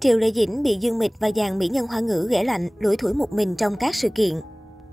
Triệu Lệ Dĩnh bị Dương Mịch và dàn mỹ nhân hoa ngữ ghẻ lạnh, lủi thủi một mình trong các sự kiện.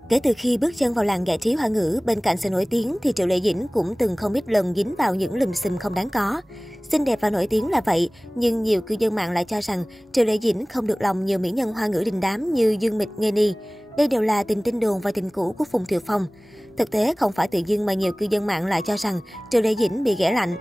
Kể từ khi bước chân vào làng giải trí hoa ngữ, bên cạnh sự nổi tiếng thì Triệu Lệ Dĩnh cũng từng không ít lần dính vào những lùm xùm không đáng có. Xinh đẹp và nổi tiếng là vậy, nhưng nhiều cư dân mạng lại cho rằng Triệu Lệ Dĩnh không được lòng nhiều mỹ nhân hoa ngữ đình đám như Dương Mịch, Nghê Ni. Đây đều là tình tin đồn và tình cũ của Phùng Thiệu Phong. Thực tế không phải tự dưng mà nhiều cư dân mạng lại cho rằng Triệu Lệ Dĩnh bị ghẻ lạnh.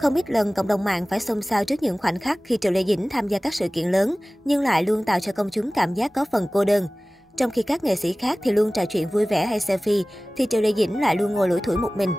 Không ít lần cộng đồng mạng phải xôn xao trước những khoảnh khắc khi Triệu Lệ Dĩnh tham gia các sự kiện lớn, nhưng lại luôn tạo cho công chúng cảm giác có phần cô đơn. Trong khi các nghệ sĩ khác thì luôn trò chuyện vui vẻ hay selfie, thì Triệu Lệ Dĩnh lại luôn ngồi lủi thủi một mình.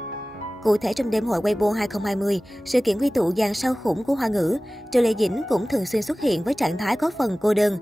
Cụ thể trong đêm hội Weibo 2020, sự kiện quy tụ dàn sao khủng của Hoa ngữ, Triệu Lệ Dĩnh cũng thường xuyên xuất hiện với trạng thái có phần cô đơn.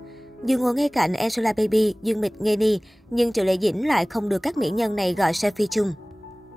Dù ngồi ngay cạnh Angela Baby, Dương Mịch, Nghê Ni, nhưng Triệu Lệ Dĩnh lại không được các mỹ nhân này gọi selfie chung.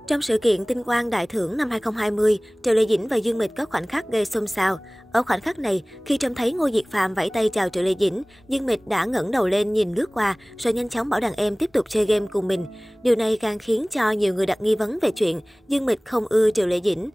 Trong sự kiện Tinh Quang Đại thưởng năm 2020, Triệu Lệ Dĩnh và Dương Mịch có khoảnh khắc gây xôn xao. Ở khoảnh khắc này, khi trông thấy Ngô Diệt Phạm vẫy tay chào Triệu Lệ Dĩnh, Dương Mịch đã ngẩng đầu lên nhìn lướt qua, rồi nhanh chóng bảo đàn em tiếp tục chơi game cùng mình. Điều này càng khiến cho nhiều người đặt nghi vấn về chuyện Dương Mịch không ưa Triệu Lệ Dĩnh.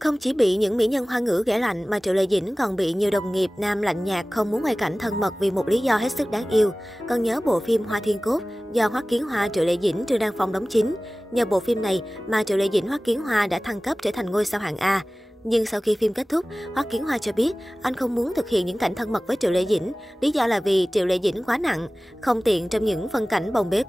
Không chỉ bị những mỹ nhân hoa ngữ ghẻ lạnh mà Triệu Lệ Dĩnh còn bị nhiều đồng nghiệp nam lạnh nhạt không muốn quay cảnh thân mật vì một lý do hết sức đáng yêu. Còn nhớ bộ phim Hoa Thiên Cốt do Hoắc Kiến Hoa Triệu Lệ Dĩnh Trương Đăng Phong đóng chính. Nhờ bộ phim này mà Triệu Lệ Dĩnh Hoắc Kiến Hoa đã thăng cấp trở thành ngôi sao hạng A. Nhưng sau khi phim kết thúc, Hoắc Kiến Hoa cho biết anh không muốn thực hiện những cảnh thân mật với Triệu Lệ Dĩnh. Lý do là vì Triệu Lệ Dĩnh quá nặng, không tiện trong những phân cảnh bồng bế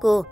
cô.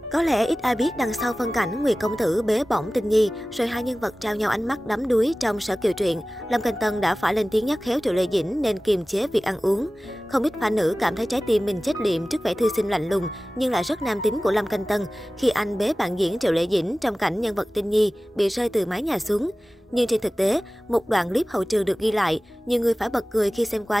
Có lẽ ít ai biết đằng sau phân cảnh Nguyệt Công Tử bế bỏng tình nhi, rồi hai nhân vật trao nhau ánh mắt đắm đuối trong sở kiều truyện. Lâm Canh Tân đã phải lên tiếng nhắc khéo Triệu Lệ Dĩnh nên kiềm chế việc ăn uống. Không ít fan nữ cảm thấy trái tim mình chết liệm trước vẻ thư sinh lạnh lùng nhưng lại rất nam tính của Lâm Canh Tân khi anh bế bạn diễn Triệu Lệ Dĩnh trong cảnh nhân vật tinh nhi bị rơi từ mái nhà xuống. Nhưng trên thực tế, một đoạn clip hậu trường được ghi lại, nhiều người phải bật cười khi xem qua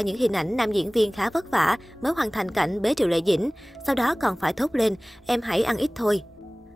những hình ảnh nam diễn viên khá vất vả mới hoàn thành cảnh bế Triệu Lệ Dĩnh, sau đó còn phải thốt lên, em hãy ăn ít thôi.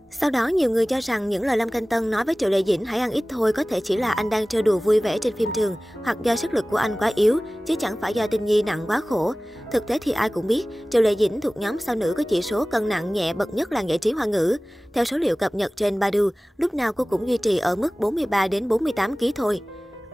Sau đó, nhiều người cho rằng những lời Lâm Canh Tân nói với Triệu Lệ Dĩnh hãy ăn ít thôi có thể chỉ là anh đang chơi đùa vui vẻ trên phim trường hoặc do sức lực của anh quá yếu, chứ chẳng phải do tinh nhi nặng quá khổ. Thực tế thì ai cũng biết, Triệu Lệ Dĩnh thuộc nhóm sao nữ có chỉ số cân nặng nhẹ bậc nhất là nghệ trí hoa ngữ. Theo số liệu cập nhật trên baidu lúc nào cô cũng duy trì ở mức 43 đến 48 kg thôi.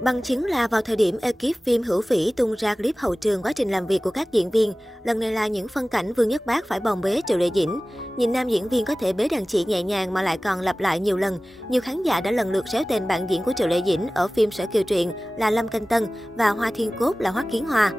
Bằng chứng là vào thời điểm ekip phim Hữu Phỉ tung ra clip hậu trường quá trình làm việc của các diễn viên, lần này là những phân cảnh Vương Nhất Bác phải bồng bế Triệu Lệ Dĩnh. Nhìn nam diễn viên có thể bế đàn chị nhẹ nhàng mà lại còn lặp lại nhiều lần, nhiều khán giả đã lần lượt réo tên bạn diễn của Triệu Lệ Dĩnh ở phim Sở Kiều Truyện là Lâm Canh Tân và Hoa Thiên Cốt là Hoắc Kiến hòa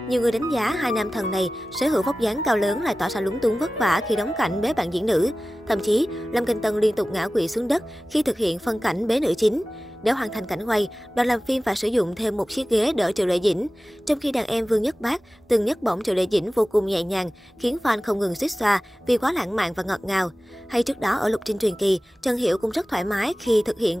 nhiều người đánh giá hai nam thần này sở hữu vóc dáng cao lớn lại tỏ ra lúng túng vất vả khi đóng cảnh bế bạn diễn nữ. Thậm chí, Lâm Kinh Tân liên tục ngã quỵ xuống đất khi thực hiện phân cảnh bế nữ chính. Để hoàn thành cảnh quay, đoàn làm phim phải sử dụng thêm một chiếc ghế đỡ Triệu Lệ Dĩnh. Trong khi đàn em Vương Nhất Bác từng nhấc bổng Triệu Lệ Dĩnh vô cùng nhẹ nhàng, khiến fan không ngừng xích xoa vì quá lãng mạn và ngọt ngào. Hay trước đó ở Lục Trinh truyền kỳ, Trần Hiểu cũng rất thoải mái khi thực hiện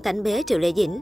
cảnh bế Triệu Lệ Dĩnh.